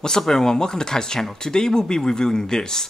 What's up everyone, welcome to Kaizer channel. Today we'll be reviewing this.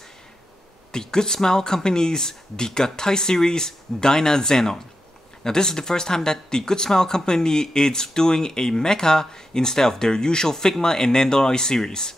The Good Smile Company's The Gattai series DynaZenon. Now this is the first time that the Good Smile Company is doing a mecha instead of their usual Figma and Nendoroid series.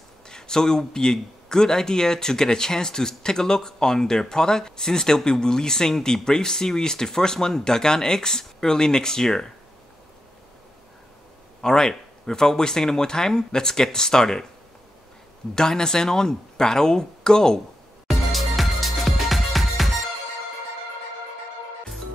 So it would be a good idea to get a chance to take a look on their product since they'll be releasing the Brave series, the first one, Dagan X, early next year. Alright, without wasting any more time, let's get started. Xenon Battle Go!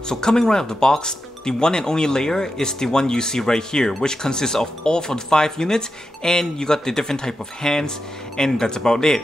So coming right out of the box, the one and only layer is the one you see right here, which consists of all of the 5 units, and you got the different type of hands, and that's about it.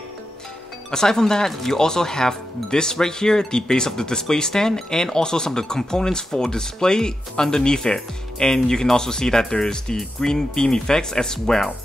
Aside from that, you also have this right here, the base of the display stand, and also some of the components for display underneath it. And you can also see that there's the green beam effects as well.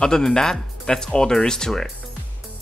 Other than that, that's all there is to it.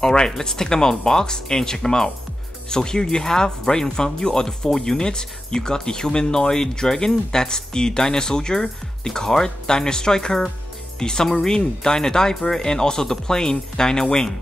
Alright, let's take them out of the box and check them out. So here you have, right in front of you are the four units. You got the humanoid dragon, that's the Dyna Soldier, the card, Dyna Striker, the submarine, Dyna Diver, and also the plane, Dyna Wing.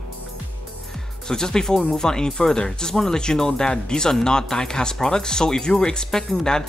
So just before we move on any further, just want to let you know that these are not diecast products, so if you were expecting that,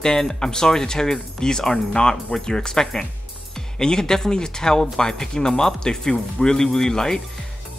then I'm sorry to tell you these are not what you're expecting and you can definitely tell by picking them up they feel really really light.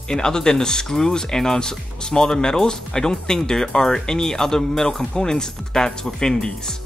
And other than the screws and on smaller metals I don't think there are any other metal components that's within these.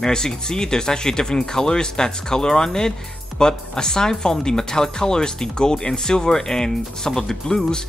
Now as you can see there's actually different colors that's color on it. But aside from the metallic colors the gold and silver and some of the blues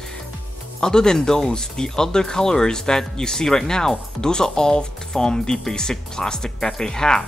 other than those, the other colors that you see right now, those are all from the basic plastic that they have.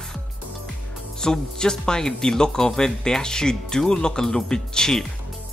So just by the look of it, they actually do look a little bit cheap.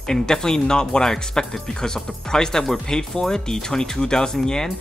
And definitely not what I expected because of the price that were paid for it, the 22,000 yen,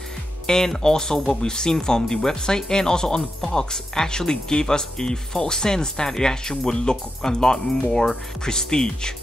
and also what we've seen from the website and also on the box actually gave us a false sense that it actually would look a lot more prestige.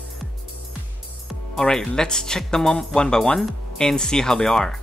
Alright, let's check them on one by one and see how they are.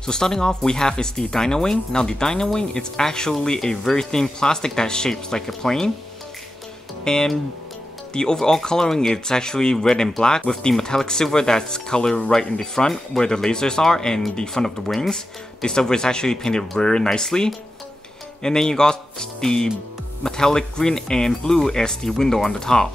So starting off, we have is the Dynawing. Now the Dynawing is actually a very thin plastic that shapes like a plane and the overall coloring is actually red and black with the metallic silver that's colored right in the front where the lasers are and the front of the wings. The silver is actually painted very nicely. And then you got the metallic green and blue as the window on the top.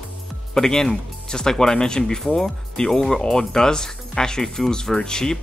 But again, just like what I mentioned before, the overall does actually feels very cheap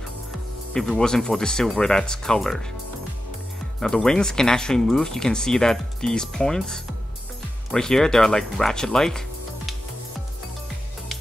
if it wasn't for the silver that's colored. Now the wings can actually move, you can see that these points Right here, they're like ratchet-like.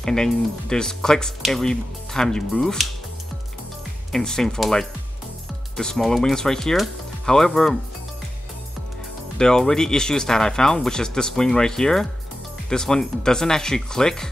And then there's clicks every time you move. And same for like the smaller wings right here. However, there are already issues that I found, which is this wing right here. This one doesn't actually click.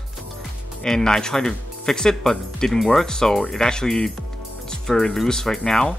And I tried to fix it, but didn't work. So it actually is very loose right now.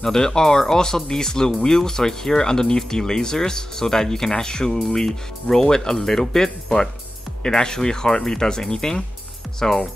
Now there are also these little wheels right here underneath the lasers so that you can actually roll it a little bit but it actually hardly does anything. So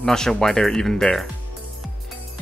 not sure why they're even there.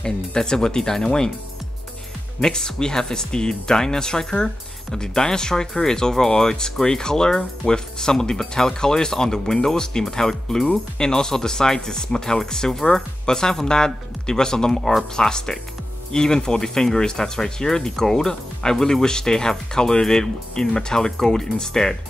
And that's it with the Dyna Wing. Next we have is the Dyna Striker. Now the Dyna Striker is overall its gray color with some of the metallic colors on the windows, the metallic blue, and also the sides is metallic silver. But aside from that, the rest of them are plastic even for the fingers that's right here, the gold. I really wish they have colored it in metallic gold instead.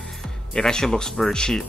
It actually looks very cheap.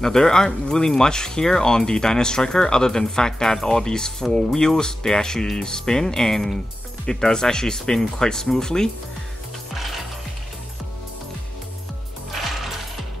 Now there aren't really much here on the Dyna Striker other than the fact that all these four wheels, they actually spin and it does actually spin quite smoothly.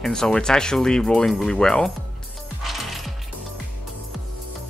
And so it's actually rolling really well.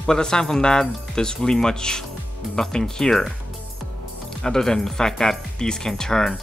But aside from that, there's really much nothing here other than the fact that these can turn.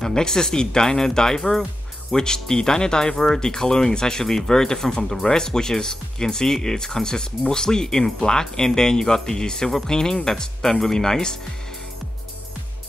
Now next is the Dyna Diver, which the Dyna Diver, the coloring is actually very different from the rest, which is, you can see, it consists mostly in black, and then you got the silver painting, that's done really nice.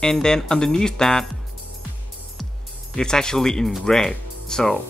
And then underneath that, it's actually in red, so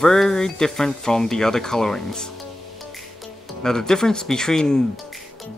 very different from the other colorings. Now the difference between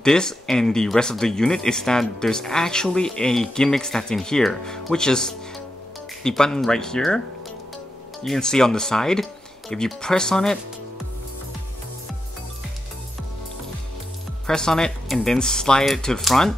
this and the rest of the unit is that there's actually a gimmick that's in here, which is the button right here. You can see on the side. If you press on it, press on it and then slide it to the front.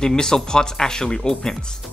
The missile pod actually opens.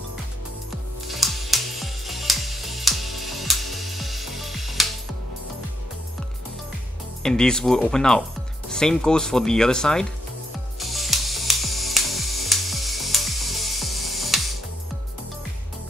And these will open out. Same goes for the other side.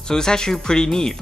So it's actually pretty neat.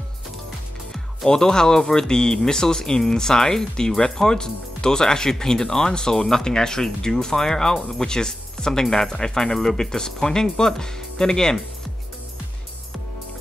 Although however the missiles inside, the red parts, those are actually painted on so nothing actually do fire out which is something that I find a little bit disappointing but then again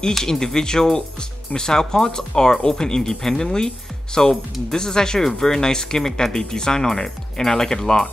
each individual missile pods are open independently so this is actually a very nice gimmick that they designed on it and I like it a lot.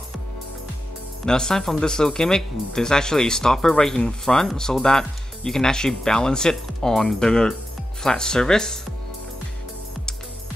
Now aside from this little gimmick, there's actually a stopper right in front so that you can actually balance it on the flat surface.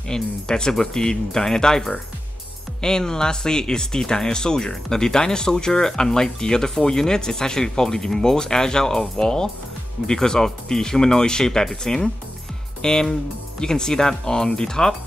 And that's it with the Dynadiver. And lastly is the Soldier. Now the Soldier, unlike the other four units, is actually probably the most agile of all because of the humanoid shape that it's in. And you can see that on the top,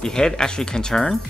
the head actually can turn.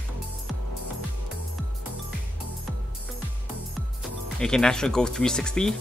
It can actually go 360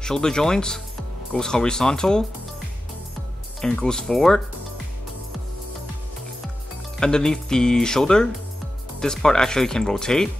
shoulder joints goes horizontal and goes forward. Underneath the shoulder, this part actually can rotate.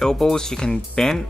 Elbows you can bend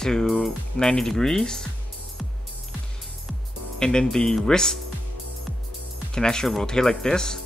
to 90 degrees. And then the wrist can actually rotate like this.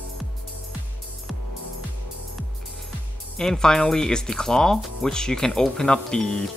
And finally is the claw, which you can open up the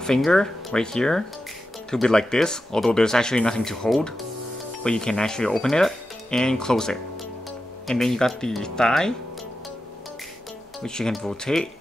finger right here to be like this, although there's actually nothing to hold, but you can actually open it and close it. And then you got the thigh, which you can rotate.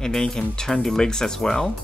And then you can turn the legs as well.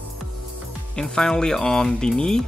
And finally on the knee,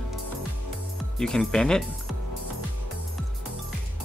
you can bend it.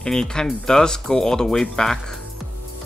And it kind of does go all the way back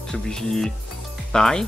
to the thigh.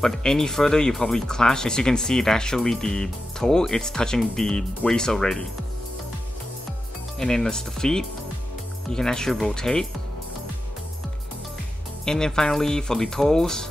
But any further you probably clash. As you can see, it actually the toe, it's touching the waist already. And then there's the feet. You can actually rotate. And then finally for the toes,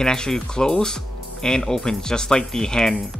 can actually close and open just like the hand.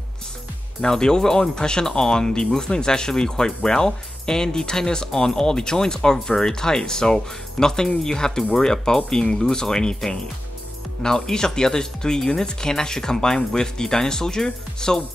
Now the overall impression on the movement is actually quite well and the tightness on all the joints are very tight so nothing you have to worry about being loose or anything. Now each of the other three units can actually combine with the Dyna Soldier so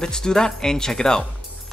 let's do that and check it out.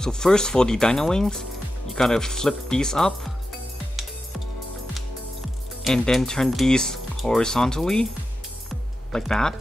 So first for the Dyna Wings, you gotta flip these up and then turn these horizontally like that.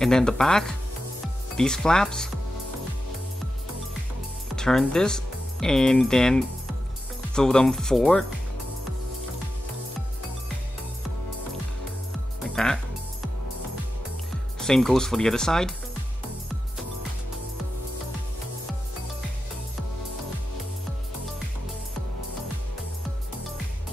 And then the back, these flaps, turn this and then throw them forward like that. Same goes for the other side.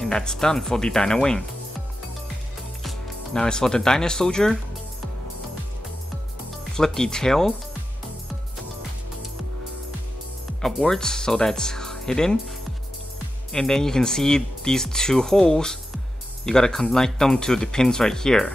And that's done for the Dyna Wing. Now as for the dinosaur Soldier, flip the tail upwards so that's hidden. And then you can see these two holes. You gotta connect them to the pins right here.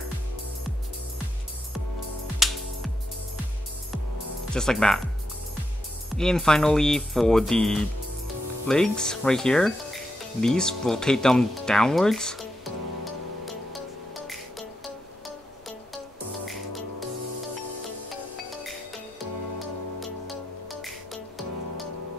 Just like that. And finally for the legs right here these rotate them downwards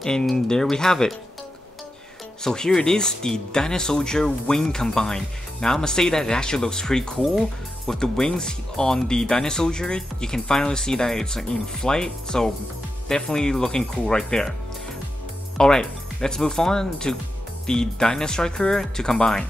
And there we have it. So here it is, the Dyna Soldier wing combine. Now I'm gonna say that it actually looks pretty cool. With the wings on the Dyna Soldier, you can finally see that it's in flight, so definitely looking cool right there. Alright, let's move on to the Dyna Striker to combine.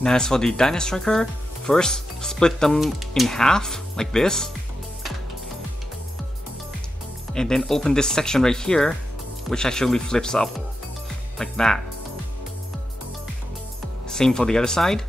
Now as for the Dyna Striker, first split them in half, like this. and then open this section right here which actually flips up like that. Same for the other side.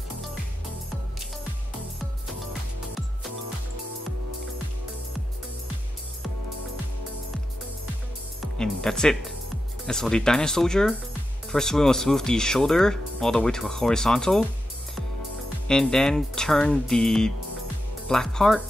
And that's it. As for the Soldier first we will smooth the shoulder all the way to a horizontal and then turn the black part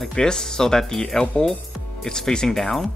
like this so that the elbow is facing down.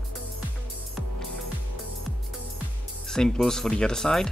Same goes for the other side.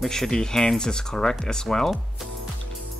Make sure the hands is correct as well.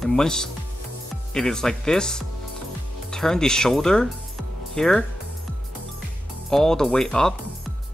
And once it is like this, turn the shoulder here all the way up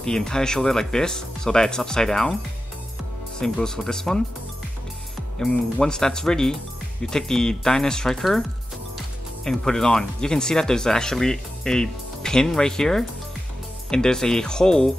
the entire shoulder like this so that it's upside down. Same goes for this one. And once that's ready, you take the Dyna Striker and put it on. You can see that there's actually a pin right here and there's a hole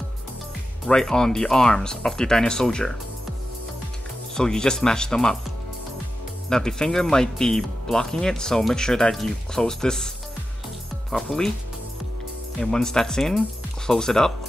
right on the arms of the Dyna Soldier. So you just match them up. Now the finger might be blocking it so make sure that you close this properly and once that's in, close it up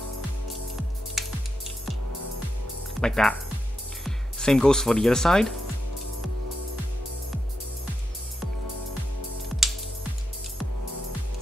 like that. Same goes for the other side.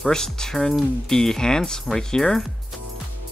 First turn the hands right here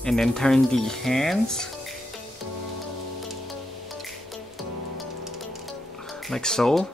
and then turn the hands like so.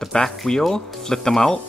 The back wheel, flip them out.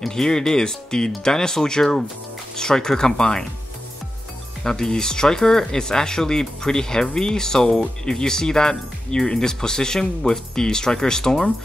And here it is, the Soldier Striker Combine. Now the striker is actually pretty heavy, so if you see that you're in this position with the striker storm,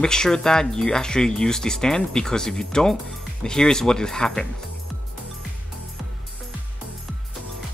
make sure that you actually use the stand because if you don't, here is what will happen.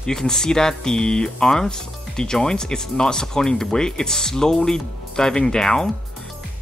You can see that the arms, the joints, it's not supporting the weight, it's slowly diving down.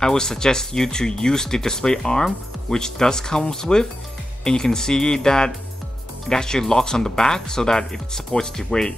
I would suggest you to use the display arm, which does comes with, and you can see that it actually locks on the back so that it supports the weight.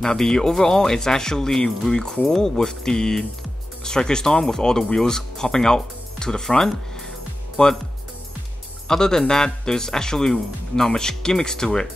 Now the overall is actually really cool with the Striker Storm with all the wheels popping out to the front. But other than that, there's actually not much gimmicks to it.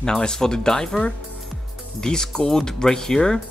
Now as for the diver, these gold right here,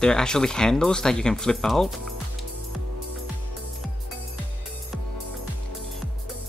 they're actually handles that you can flip out.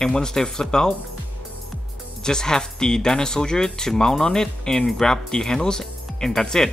And once they flip out, just have the Soldier to mount on it and grab the handles and that's it.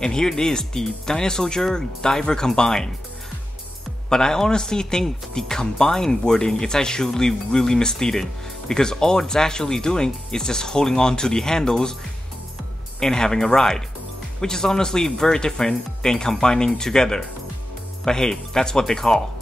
And here it is, the Soldier Diver Combine. But I honestly think the combine wording is actually really misleading because all it's actually doing is just holding on to the handles and having a ride, which is honestly very different than combining together. But hey, that's what they call.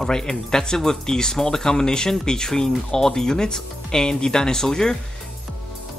Alright, and that's it with the smaller combination between all the units and the Soldier.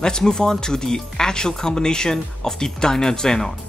Let's move on to the actual combination of the DynaZenon.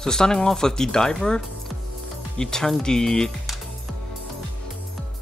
So starting off with the Diver, you turn the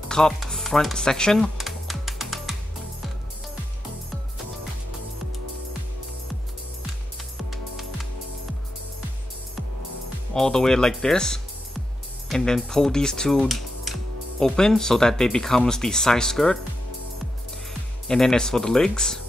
top front section all the way like this and then pull these two open so that they becomes the side skirt and then as for the legs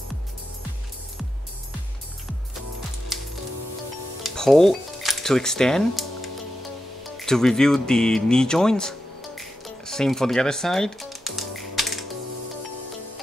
pull to extend to reveal the knee joints. Same for the other side.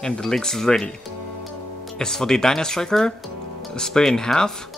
And the legs is ready. As for the Dyna Striker split in half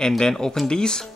and then open these.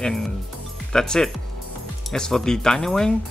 And that's it. As for the Dyna Wing,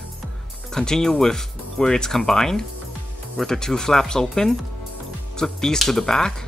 continue with where it's combined, with the two flaps open, flip these to the back,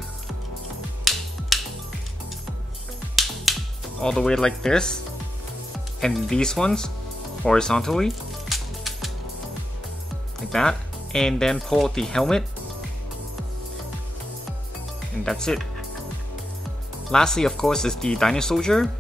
all the way like this, and these ones horizontally, like that, and then pull the helmet, and that's it. Lastly, of course, is the Soldier,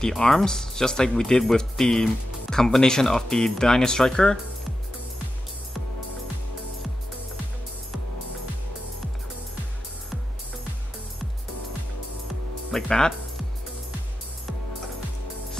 the arms, just like we did with the combination of the Dyna Striker.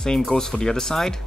Same goes for the other side.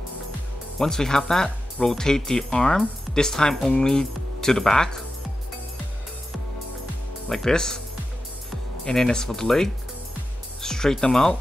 Once we have that, rotate the arm, this time only to the back, like this. And then as for the leg, straighten them out,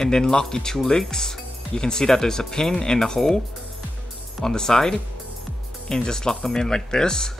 and then lock the two legs. You can see that there's a pin and a hole on the side, and just lock them in like this.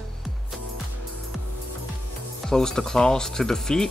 Close the claws to the feet.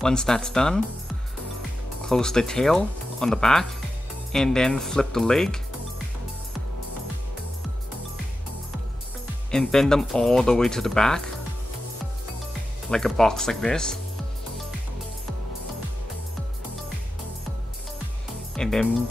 Once that's done, close the tail on the back and then flip the leg and bend them all the way to the back like a box like this. And then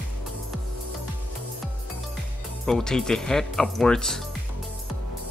rotate the head upwards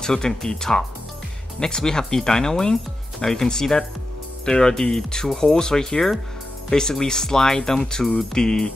tilting the top. Next we have the Dynawing now you can see that there are the two holes right here basically slide them to the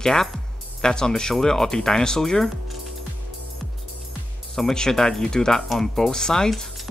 gap that's on the shoulder of the Dynasoldier. So make sure that you do that on both sides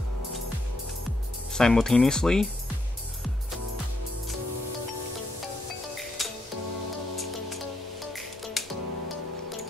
simultaneously.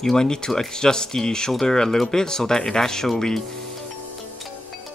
You might need to adjust the shoulder a little bit so that it actually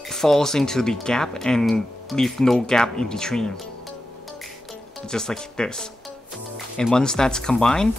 falls into the gap and leave no gap in between just like this. And once that's combined,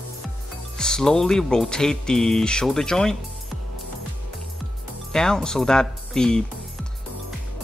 slowly rotate the shoulder joint down so that the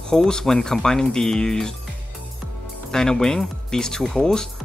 holes when combining the Dynawing, these two holes,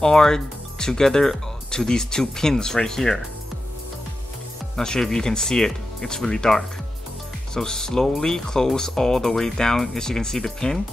are together to these two pins right here. Not sure if you can see it, it's really dark. So slowly close all the way down as you can see the pin.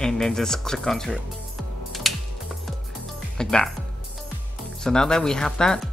And then just click onto it. Like that. So now that we have that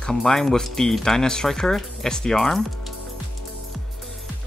combined with the Dynastriker as the arm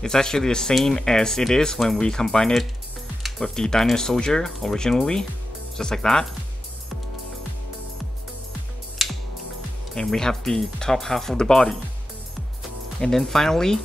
it's actually the same as it is when we combine it with the Dynasoldier originally just like that and we have the top half of the body. And then finally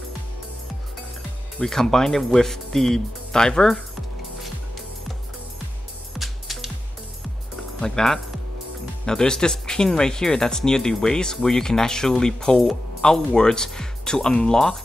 we combine it with the diver like that. Now there's this pin right here that's near the waist where you can actually pull outwards to unlock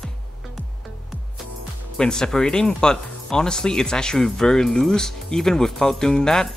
when separating but honestly it's actually very loose. Even without doing that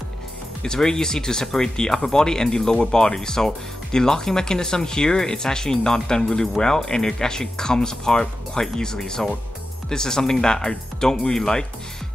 it's very easy to separate the upper body and the lower body. So the locking mechanism here it's actually not done really well and it actually comes apart quite easily so this is something that I don't really like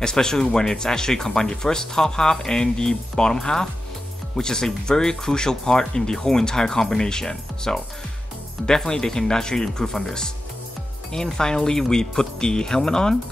especially when it's actually combined the first top half and the bottom half which is a very crucial part in the whole entire combination. So definitely they can naturally improve on this. And finally, we put the helmet on.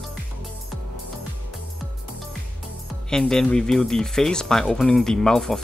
And then reveal the face by opening the mouth of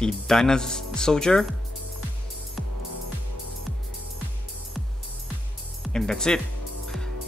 the Dynasoldier. And that's it.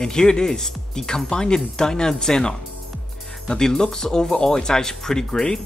And here it is, the combined DynaZenon. Now the looks overall it's actually pretty great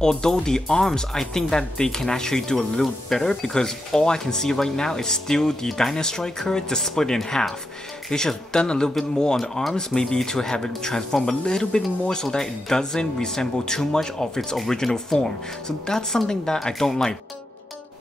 although the arms I think that they can actually do a little better because all I can see right now is still the Dynastriker just split in half. They should have done a little bit more on the arms maybe to have it transform a little bit more so that it doesn't resemble too much of its original form. So that's something that I don't like.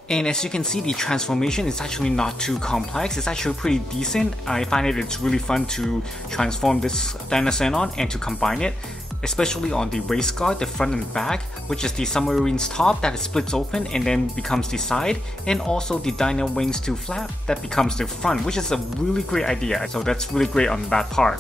And as you can see, the transformation is actually not too complex. It's actually pretty decent. I find it it's really fun to transform this Dynazenon and to combine it especially on the waist guard, the front and back, which is the submarine's top that splits open and then becomes the side, and also the Dynawings to flap that becomes the front, which is a really great idea, so that's really great on that part.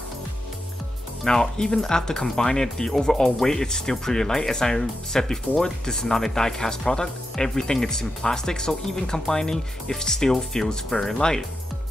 Now, even after combining the overall weight is still pretty light. As I said before, this is not a die-cast product. Everything is in plastic, so even combining, it still feels very light.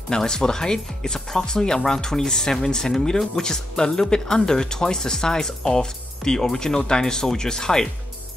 Now as for the height, it's approximately around 27 centimeter, which is a little bit under twice the size of the original Dynasoldier's height.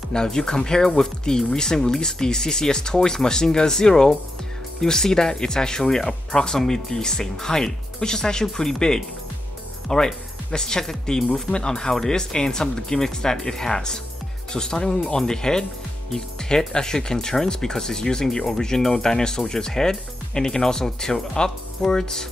Now if you compare with the recent release, the CCS Toys Mazinger Zero, you'll see that it's actually approximately the same height, which is actually pretty big. Alright, let's check the movement on how it is and some of the gimmicks that it has. So starting on the head, your head actually can turn because it's using the original Dynasoldier's head and it can also tilt upwards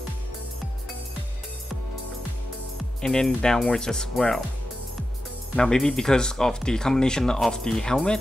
and then downwards as well. Now maybe because of the combination of the helmet,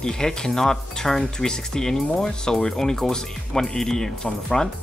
the head cannot turn 360 anymore, so it only goes 180 from the front.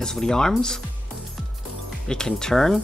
As for the arms, it can turn.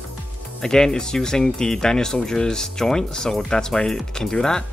Again, it's using the Dyna Soldier's joint, so that's why it can do that.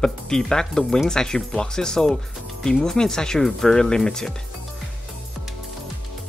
But the back of the wings actually blocks it, so the movement is actually very limited.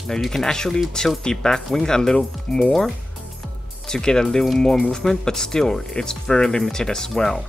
Now you can actually tilt the back wing a little more to get a little more movement, but still, it's very limited as well.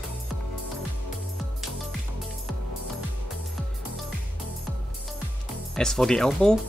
As for the elbow,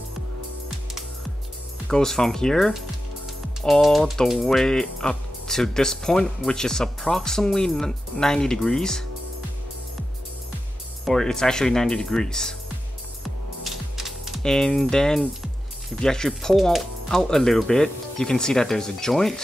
goes from here all the way up to this point, which is approximately 90 degrees. Or it's actually 90 degrees. And then if you actually pull out, a little bit, you can see that there's a joint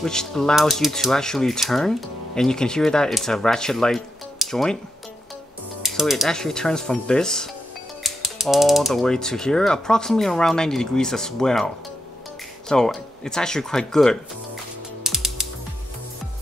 which allows you to actually turn and you can hear that it's a ratchet-like joint. So it actually turns from this all the way to here, approximately around 90 degrees as well. So it's actually quite good.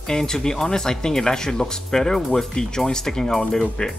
And to be honest, I think it actually looks better with the joint sticking out a little bit.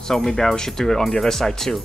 So maybe I should do it on the other side too.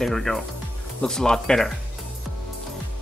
There we go. Looks a lot better.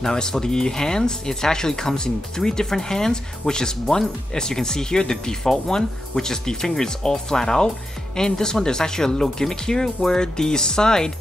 Now as for the hands, it actually comes in three different hands, which is one, as you can see here, the default one, which is the finger is all flat out. And this one, there's actually a little gimmick here where the side,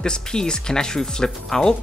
this piece can actually flip out.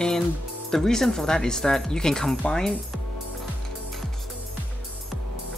And the reason for that is that you can combine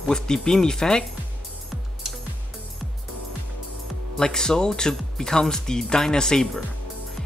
with the beam effect like so to becomes the Dyna Saber.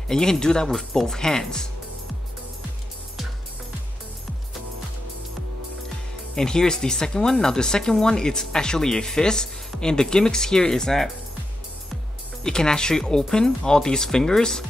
And you can do that with both hands. And here's the second one. Now the second one it's actually a fist and the gimmicks here is that it can actually open all these fingers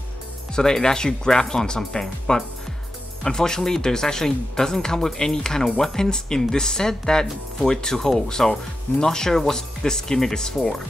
so that it actually grabs on something. But unfortunately there's actually doesn't come with any kind of weapons in this set that for it to hold. So not sure what this gimmick is for.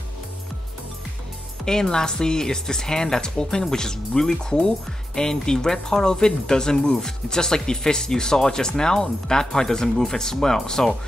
And lastly is this hand that's open which is really cool and the red part of it doesn't move. Just like the fist you saw just now, that part doesn't move as well. So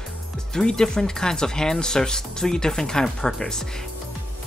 three different kinds of hands serves three different kind of purpose.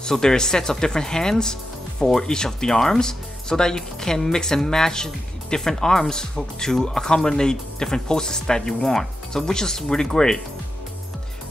So there are sets of different hands for each of the arms so that you can mix and match different arms to accommodate different poses that you want. So which is really great.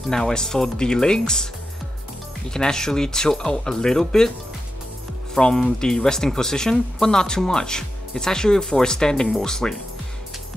Now as for the legs, you can actually tilt out a little bit from the resting position, but not too much. It's actually for standing mostly.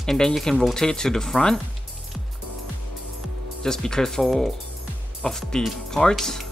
And then you can rotate to the front. Just be careful of the parts.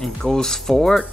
And goes forward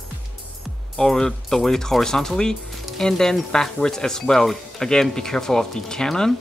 all the way horizontally and then backwards as well. Again, be careful of the cannon.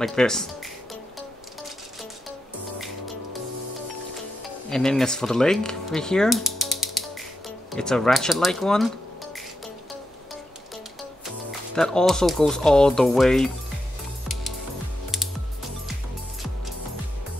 Like this. And then as for the leg right here, it's a ratchet-like one. That also goes all the way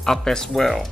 up as well.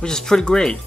Which is pretty great.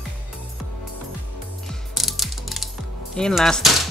And last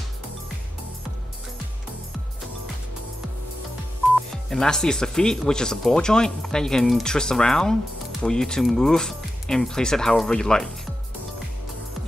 And lastly is the feet, which is a ball joint that you can twist around for you to move and place it however you like.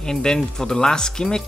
And then for the last gimmick,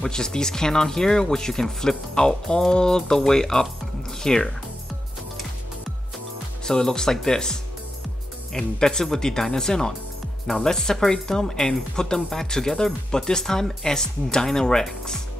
which is these cannon here, which you can flip out all the way up here. So it looks like this. And that's it with the Dynazenon. Now let's separate them and put them back together, but this time as Dynarex.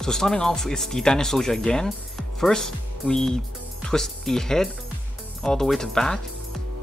So starting off is the Dyna Soldier again. First, we twist the head all the way to back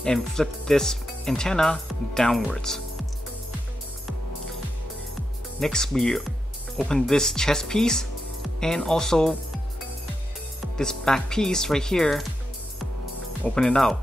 and flip this antenna downwards. Next we open this chest piece and also this back piece right here, open it out.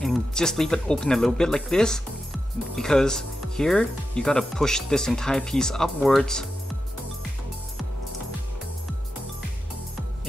And just leave it open a little bit like this because here you gotta push this entire piece upwards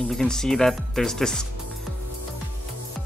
and you can see that there's this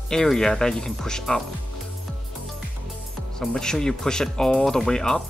area that you can push up. So make sure you push it all the way up.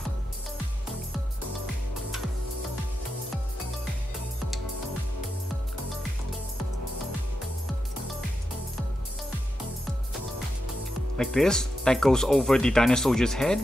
Like this that goes over the Dynasoldier's head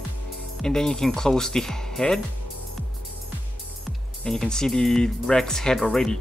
and then you can close the head and you can see the Rex head already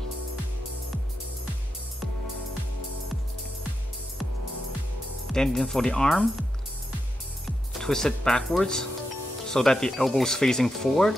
then, then for the arm twist it backwards so that the elbow is facing forward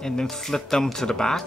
and then flip them to the back.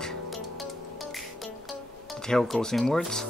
The tail goes inwards.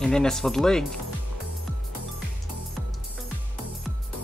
And then as for the leg,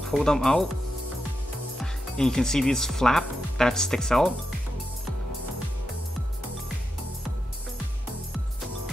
pull them out and you can see this flap that sticks out.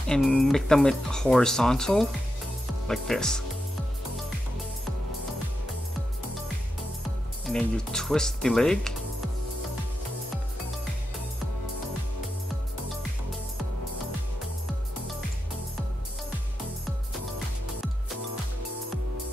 And make them horizontal like this. and then you twist the leg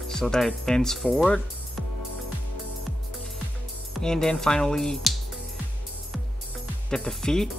so that it bends forward and then finally get the feet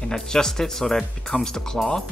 and adjust it so that it becomes the claw.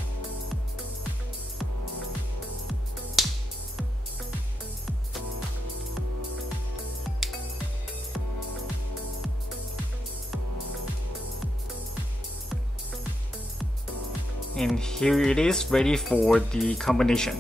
And here it is ready for the combination.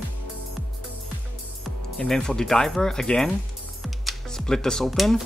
And then for the diver again split this open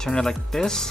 turn it like this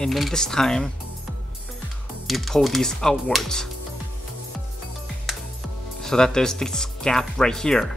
and then this time you pull these outwards so that there's this gap right here.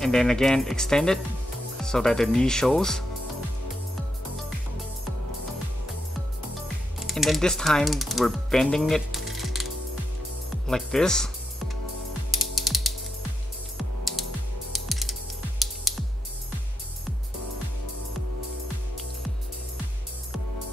And then again extend it so that the knee shows. And then this time we're bending it like this.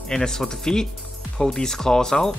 And as for the feet, pull these claws out.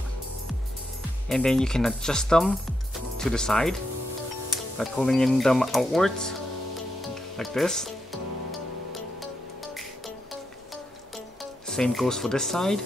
And then you can adjust them to the side by pulling in them outwards like this. Same goes for this side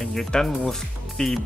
and you're done with the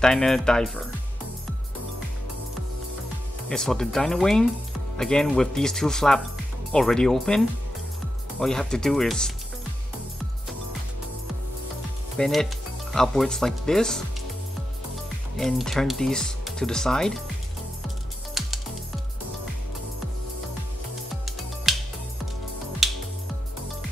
Dyna Diver is for the Dynawing. Again, with these two flaps already open, all you have to do is bend it upwards like this and turn these to the side.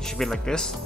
It should be like this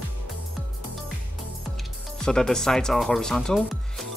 so that the sides are horizontal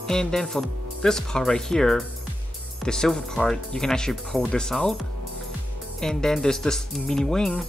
and then for this part right here the silver part, you can actually pull this out. And then there's this mini wing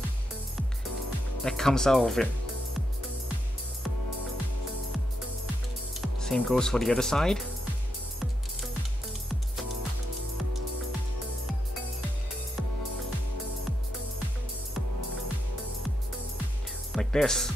that comes out of it. Same goes for the other side. Like this.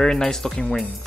Very nice looking wings.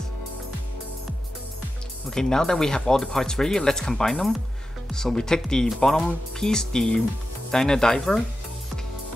Okay, now that we have all the parts ready, let's combine them. So we take the bottom piece, the Dyna Diver,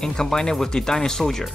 and combine it with the Dynasoldier.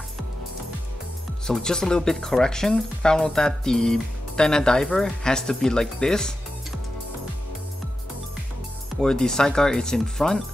So just a little bit correction, found out that the Dyna Diver has to be like this, where the sideguard is in front,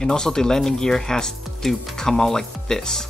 and also the landing gear has to come out like this.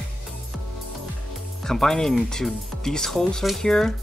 Combine it into these holes right here,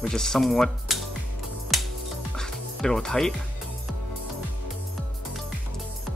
which is somewhat a little tight.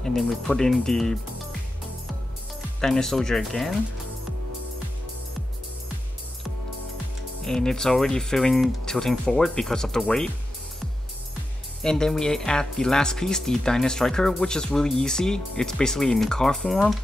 And then we put in the Soldier again. And it's already feeling tilting forward because of the weight. And then we add the last piece, the Dyna Striker, which is really easy. It's basically in the car form.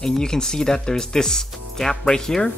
And you can see that there's this gap right here,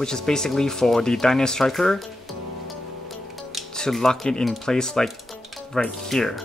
which is basically for the Dyna Striker to lock it in place like right here.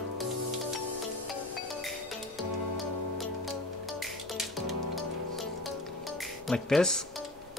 Like this.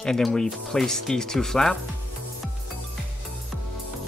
And then we place these two flap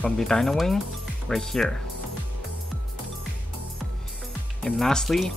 from the Dino Dynawing right here. And lastly,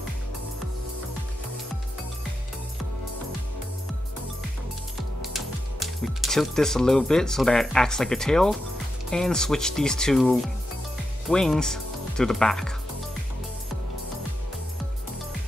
tilt this a little bit so that it acts like a tail and switch these two wings to the back.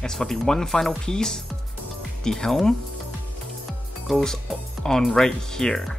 As for the one final piece, the helm goes on right here.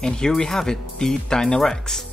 And here we have it, the Dynarex.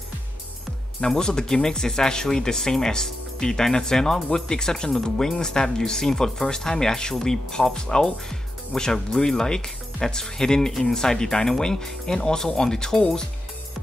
Now most of the gimmicks is actually the same as the Dynazenon with the exception of the wings that you've seen for the first time, it actually pops out, which I really like. That's hidden inside the Dynawing and also on the toes,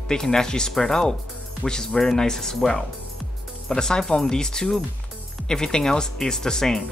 they can actually spread out, which is very nice as well. But aside from these two, everything else is the same.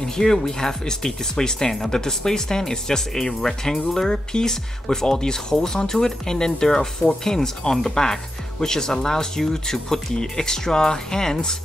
And here we have is the display stand. Now the display stand is just a rectangular piece with all these holes onto it and then there are four pins on the back which just allows you to put the extra hands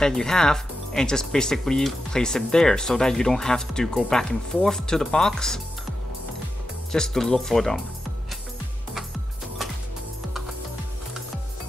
that you have and just basically place it there so that you don't have to go back and forth to the box just to look for them.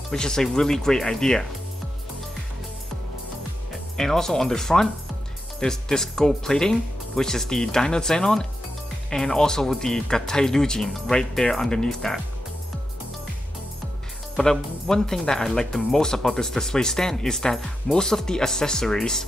Which is a really great idea. And also on the front, there's this gold plating, which is the Dynazenon, and also the Gattai Lujin right there underneath that. But the one thing that I like the most about this display stand is that most of the accessories,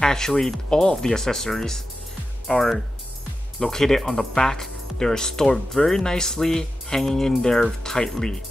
actually all of the accessories, are located on the back. They're stored very nicely, hanging in there tightly.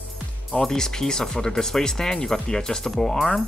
All these pieces are for the display stand. You got the adjustable arm,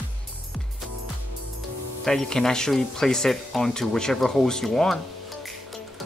that you can actually place it onto whichever holes you want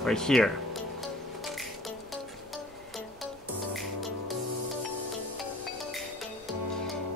right here.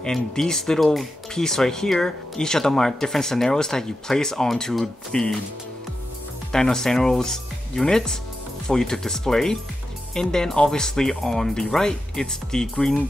And these little pieces right here, each of them are different scenarios that you place onto the Dinosaurus units for you to display. And then obviously on the right, it's the green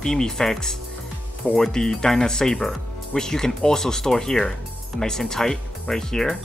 beam effects for the Dino Saber, which you can also store here nice and tight right here.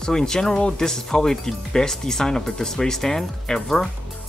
So in general, this is probably the best design of the display stand ever,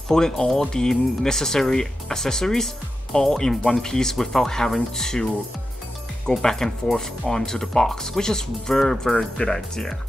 holding all the necessary accessories all in one piece without having to go back and forth onto the box, which is very very good idea.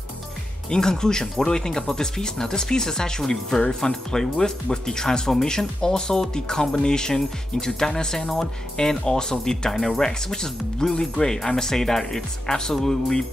In conclusion, what do I think about this piece? Now this piece is actually very fun to play with, with the transformation, also the combination into Dynazenon and also the Dynarex, which is really great. I must say that it's absolutely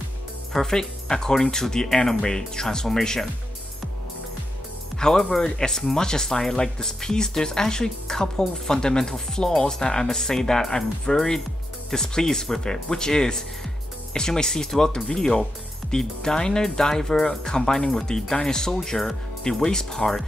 perfect according to the anime transformation. However, as much as I like this piece, there's actually a couple fundamental flaws that I must say that I'm very displeased with it, which is, as you may see throughout the video, the Dyna Diver combining with the Dyna Soldier, the waist part,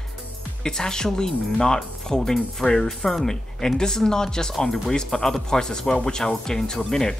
it's actually not holding very firmly. And this is not just on the waist but other parts as well, which I will get into a minute.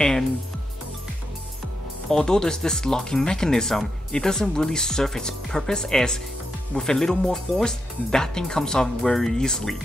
And although there's this locking mechanism, it doesn't really serve its purpose as with a little more force, that thing comes off very easily.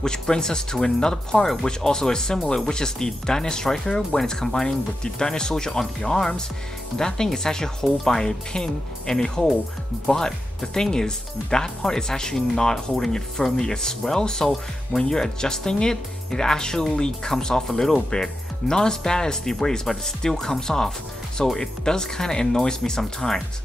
Which brings us to another part which also is similar which is the Dyna Striker when it's combining with the Dyna Soldier on the arms. That thing is actually held by a pin and a hole but the thing is that part is actually not holding it firmly as well so when you're adjusting it it actually comes off a little bit. Not as bad as the waist but it still comes off so it does kind of annoys me sometimes.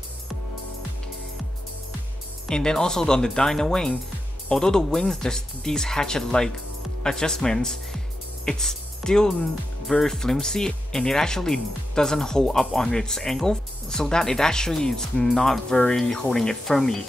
And then also on the Dyna Wing, although the wings there's these hatchet-like adjustments, it's still very flimsy and it actually doesn't hold up on its angle so that it actually is not very holding it firmly.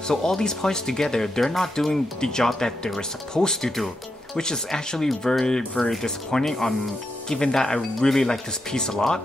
So all these parts together, they're not doing the job that they were supposed to do, which is actually very very disappointing on given that I really like this piece a lot.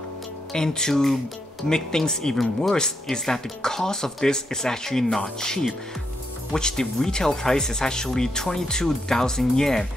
And to make things even worse is that the cost of this is actually not cheap, which the retail price is actually 22,000 yen.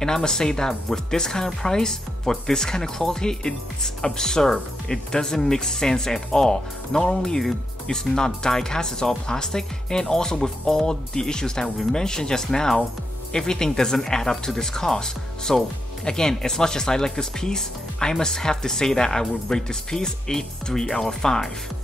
And I must say that with this kind of price, for this kind of quality, it's absurd. It doesn't make sense at all. Not only it's not die cast, it's all plastic, and also with all the issues that we mentioned just now, everything doesn't add up to this cost. So again, as much as I like this piece, I must have to say that I would rate this piece a 3 out of 5.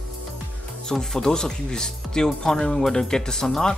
So for those of you who still pondering whether to get this or not,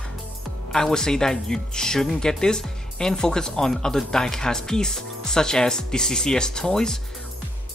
I would say that you shouldn't get this and focus on other die-cast pieces such as the CCS toys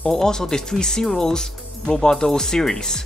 or also the 3 Zeros Roboto series,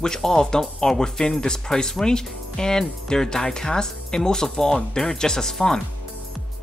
which all of them are within this price range and they're die-cast and most of all, they're just as fun.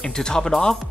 And to top it off,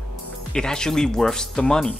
it actually worth the money.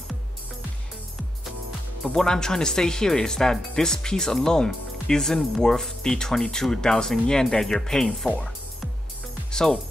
But what I'm trying to say here is that this piece alone isn't worth the 22,000 yen that you're paying for. So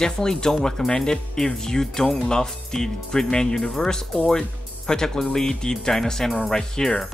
definitely don't recommend it if you don't love the Gridman universe or particularly the Dynazenon right here.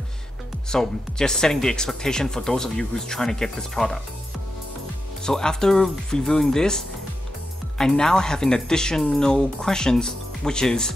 So just setting the expectation for those of you who's trying to get this product. So after reviewing this, I now have an additional questions which is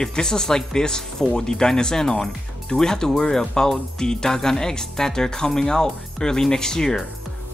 if this is like this for the Dynazenon, do we have to worry about the Dagon X that they're coming out early next year?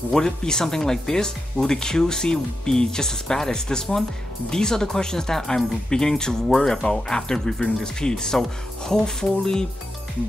Would it be something like this? Will the QC be just as bad as this one? These are the questions that I'm beginning to worry about after reviewing this piece. So hopefully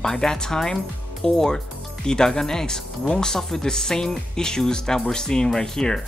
by that time or the Dagon X won't suffer the same issues that we're seeing right here.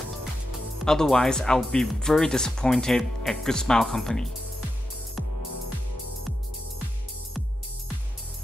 Otherwise, I'll be very disappointed at Good Smile Company.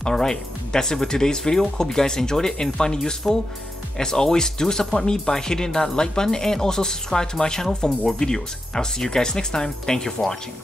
Alright, that's it for today's video. Hope you guys enjoyed it and find it useful. As always, do support me by hitting that like button and also subscribe to my channel for more videos. I'll see you guys next time. Thank you for watching.